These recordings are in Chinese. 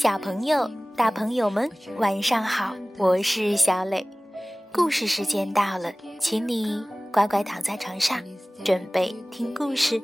小朋友、大朋友们，晚上好！我是小磊，故事时间到了，请你乖乖躺在床上，准备听故事。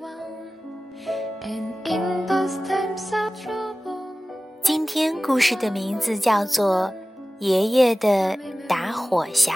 今天故事的名字叫做《爷爷的打火匣》。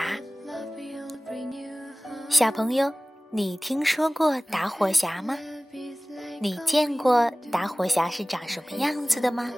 小朋友，你听说过打火匣吗？你见过打火匣是长什么样子的吗？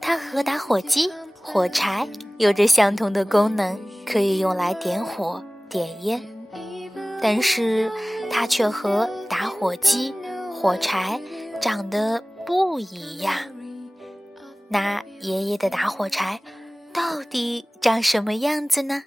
它和打火机、火柴有着相同的功能，可以用来点火、点烟。但是它却和打火机、火柴长得不一样。那爷爷的打火柴到底长什么样子呢？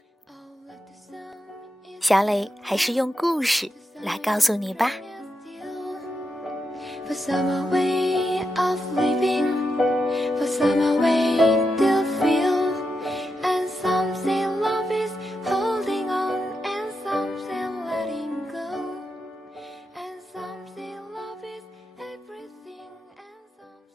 小磊还是用故事来告诉你吧。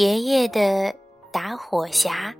爷爷的打火匣。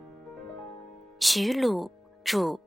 徐鲁著，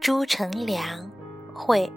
朱成良绘。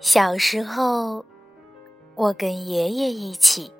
小时候，我跟爷爷一起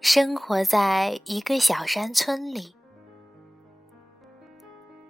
生活在一个小山村里。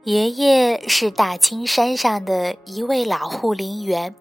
爷爷是大青山上的一位老护林员，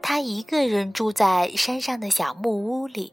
他一个人住在山上的小木屋里，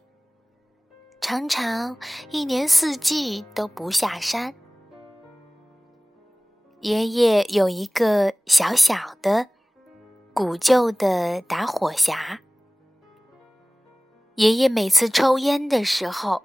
常常一年四季都不下山。爷爷有一个小小的、古旧的打火匣，爷爷每次抽烟的时候，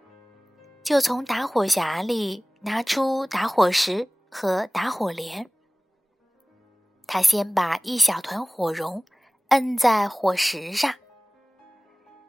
就从打火匣里拿出打火石。和打火镰，他先把一小团火绒摁在火石上，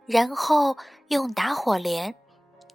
然后用打火镰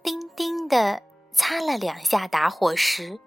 叮叮地擦了两下打火石，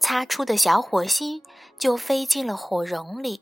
擦出的小火星就飞进了火绒里。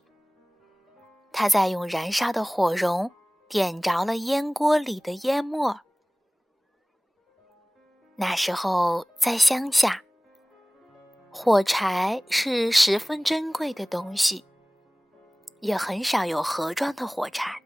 他再用燃烧的火绒点着了烟锅里的烟沫。那时候在乡下。火柴是十分珍贵的东西，也很少有盒装的火柴。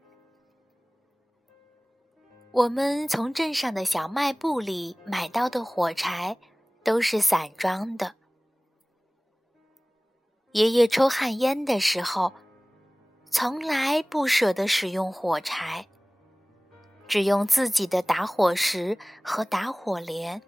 我们从镇上的小卖部里买到的火柴都是散装的。爷爷抽旱烟的时候，从来不舍得使用火柴，只用自己的打火石和打火镰。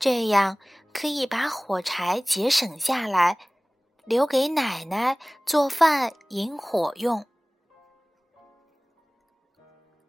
这样可以把火柴节省下来，留给奶奶做饭引火用。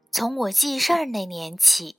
从我记事儿那年起，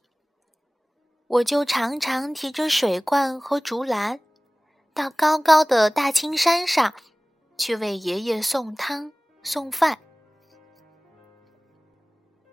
我就常常提着水罐和竹篮，到高高的大青山上去为爷爷送汤送饭。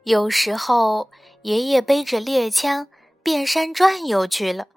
有时候，爷爷背着猎枪遍山转悠去了。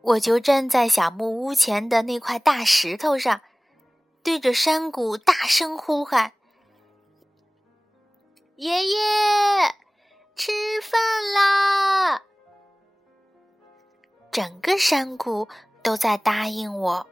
我就站在小木屋前的那块大石头上，对着山谷大声呼喊：“爷爷，吃饭啦！”整个山谷都在答应我。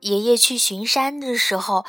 爷爷去巡山的时候，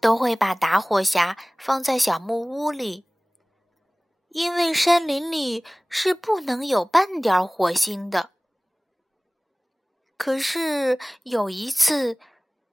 都会把打火匣放在小木屋里。因为山林里是不能有半点火星的。可是有一次，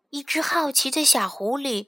一只好奇的小狐狸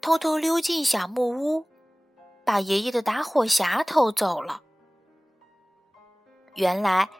偷偷溜进小木屋，把爷爷的打火匣偷走了。原来，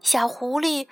小狐狸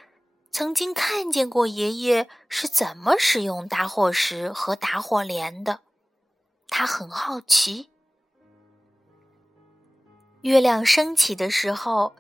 曾经看见过爷爷是怎么使用打火石和打火镰的，他很好奇。月亮升起的时候，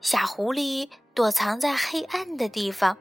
小狐狸躲藏在黑暗的地方，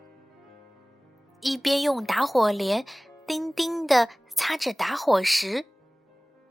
一边用打火镰叮叮的擦着打火石，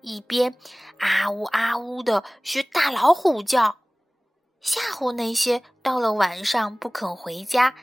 一边啊呜啊呜的学大老虎叫，吓唬那些到了晚上不肯回家，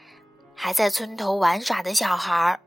还在村头玩耍的小孩儿。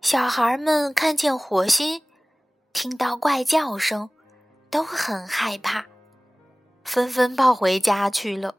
小孩们看见火星，听到怪叫声，都很害怕，纷纷抱回家去了。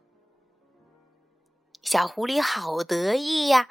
小狐狸好得意呀，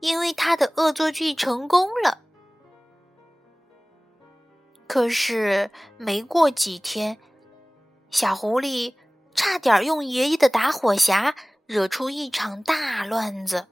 因为他的恶作剧成功了。可是没过几天，小狐狸差点用爷爷的打火匣惹出一场大乱子。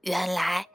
原来，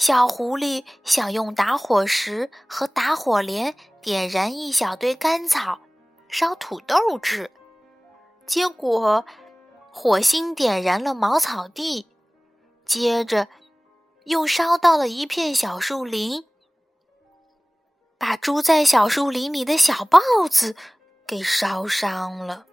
小狐狸想用打火石和打火镰点燃一小堆干草，烧土豆吃，结果。火星点燃了茅草地，接着又烧到了一片小树林，把住在小树林里的小豹子给烧伤了。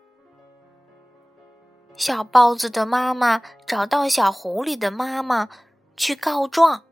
小豹子的妈妈找到小狐狸的妈妈去告状，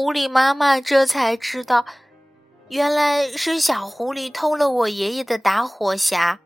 狐狸妈妈这才知道，原来是小狐狸偷了我爷爷的打火匣。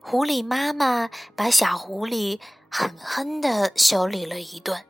狐狸妈妈把小狐狸狠狠地修理了一顿，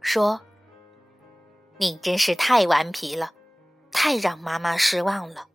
说：“你真是太顽皮了，太让妈妈失望了，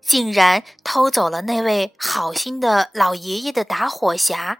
竟然偷走了那位好心的老爷爷的打火匣。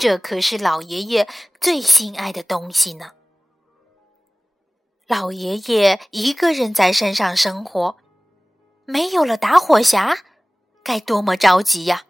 这可是老爷爷最心爱的东西呢。老爷爷一个人在山上生活，没有了打火匣，该多么着急呀！”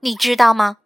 你知道吗？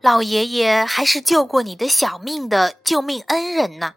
老爷爷还是救过你的小命的救命恩人呢。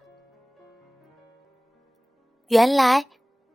原来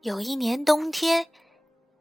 有一年冬天，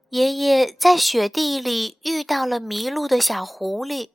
爷爷在雪地里遇到了迷路的小狐狸。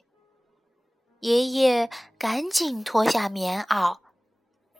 爷爷赶紧脱下棉袄，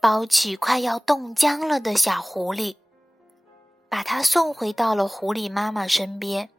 包起快要冻僵了的小狐狸，把它送回到了狐狸妈妈身边。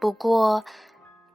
不过，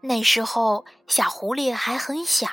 那时候，小狐狸还很小，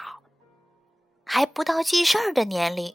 还不到记事儿的年龄。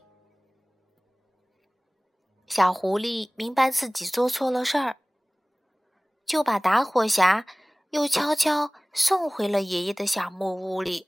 小狐狸明白自己做错了事儿，就把打火匣又悄悄送回了爷爷的小木屋里。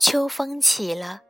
秋风起了，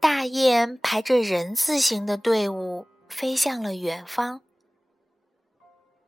大雁排着人字形的队伍飞向了远方。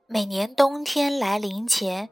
每年冬天来临前，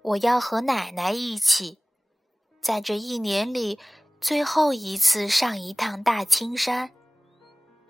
我要和奶奶一起，在这一年里最后一次上一趟大青山，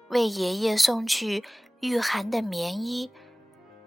为爷爷送去御寒的棉衣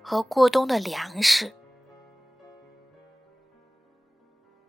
和过冬的粮食。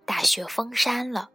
大雪封山了，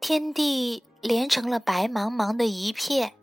天地连成了白茫茫的一片。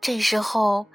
这时候，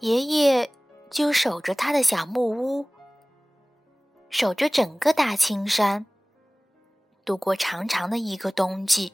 爷爷。就守着他的小木屋，守着整个大青山，度过长长的一个冬季，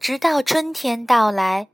直到春天到来，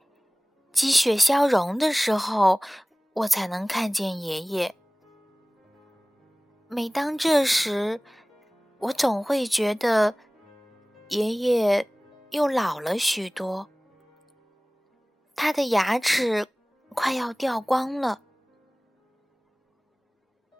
积雪消融的时候，我才能看见爷爷。每当这时，我总会觉得爷爷又老了许多，他的牙齿。快要掉光了。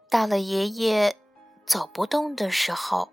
到了爷爷走不动的时候，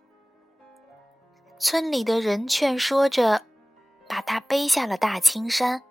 村里的人劝说着，把他背下了大青山。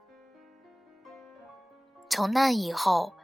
从那以后，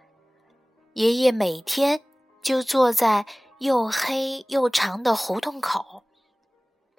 爷爷每天就坐在又黑又长的胡同口，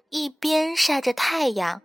一边晒着太阳，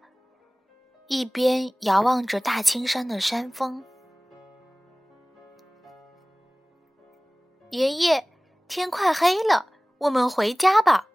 一边遥望着大青山的山峰。爷爷，天快黑了，我们回家吧。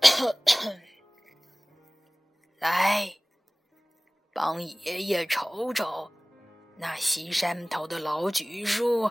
来，帮爷爷瞅瞅，那西山头的老榉树，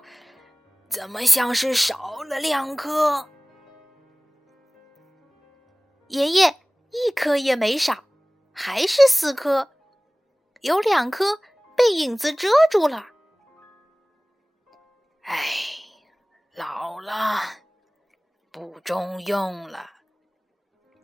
怎么像是少了两棵？爷爷，一棵也没少，还是四棵，有两棵。被被影子遮住了。哎，老了，不中用了，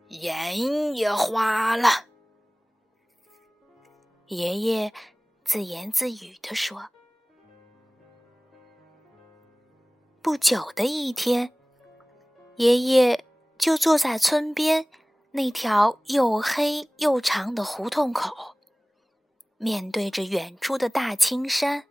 眼也花了。爷爷自言自语地说。不久的一天，爷爷就坐在村边那条又黑又长的胡同口，面对着远处的大青山，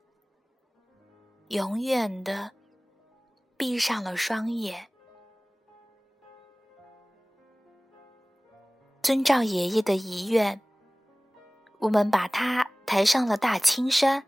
永远的闭上了双眼。遵照爷爷的遗愿，我们把他抬上了大青山，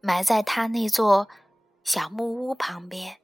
埋在他那座。小木屋旁边，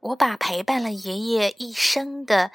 我把陪伴了爷爷一生的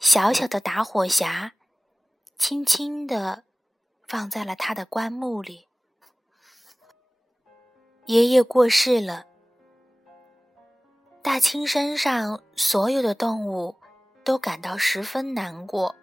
小小的打火匣，轻轻地放在了他的棺木里。爷爷过世了，大青山上所有的动物都感到十分难过。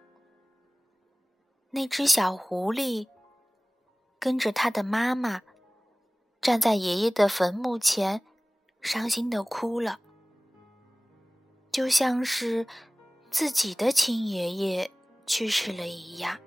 那只小狐狸跟着他的妈妈。站在爷爷的坟墓前，伤心的哭了，就像是自己的亲爷爷去世了一样。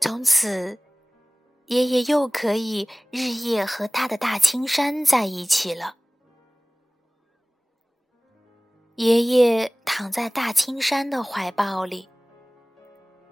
从此，爷爷又可以日夜和他的大青山在一起了。爷爷躺在大青山的怀抱里。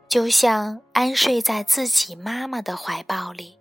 就像安睡在自己妈妈的怀抱里。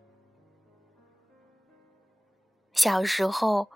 小时候，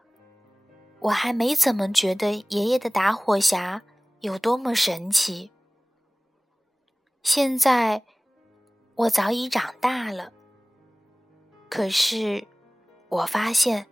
我还没怎么觉得爷爷的打火匣有多么神奇。现在，我早已长大了。可是，我发现，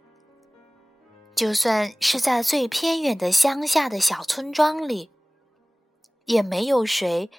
就算是在最偏远的乡下的小村庄里，也没有谁。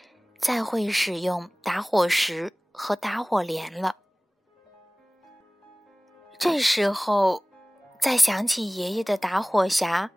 再会使用打火石和打火镰了。这时候，再想起爷爷的打火匣，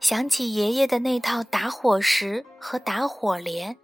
想起爷爷的那套打火石和打火镰，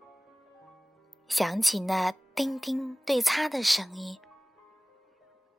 想起那叮叮对擦的声音，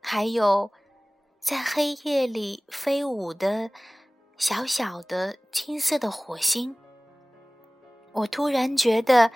还有在黑夜里飞舞的小小的金色的火星。我突然觉得，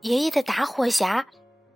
爷爷的打火匣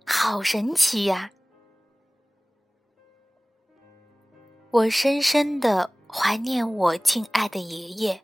好神奇呀！我深深的怀念我敬爱的爷爷，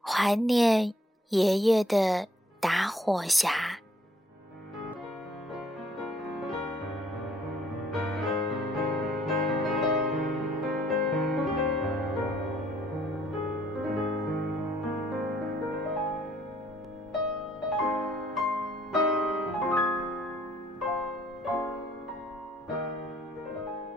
怀念爷爷的打火匣。